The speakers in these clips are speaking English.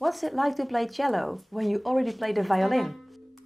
What's it like to play cello when you already play the violin?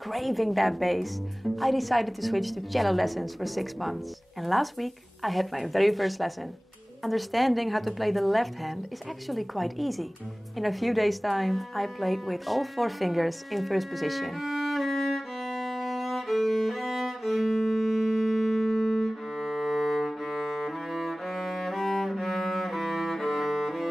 Craving that bass, I decided to switch to cello lessons for six months. And last week I had my very first lesson. Understanding how to play the left hand is actually quite easy. In a few days time I played with all four fingers in first position.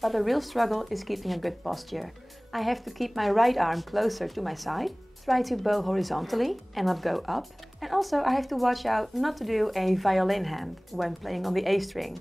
But the real struggle is keeping a good posture. I have to keep my right arm closer to my side, try to bow horizontally and not go up, and also I have to watch out not to do a violin hand when playing on the A string.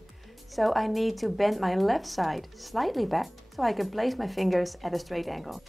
So I need to bend my left side slightly back so I can place my fingers at a straight angle.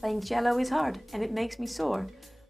Playing cello is hard and it makes me sore,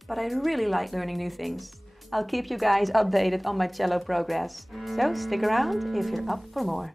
but I really like learning new things. I'll keep you guys updated on my cello progress. So stick around if you're up for more.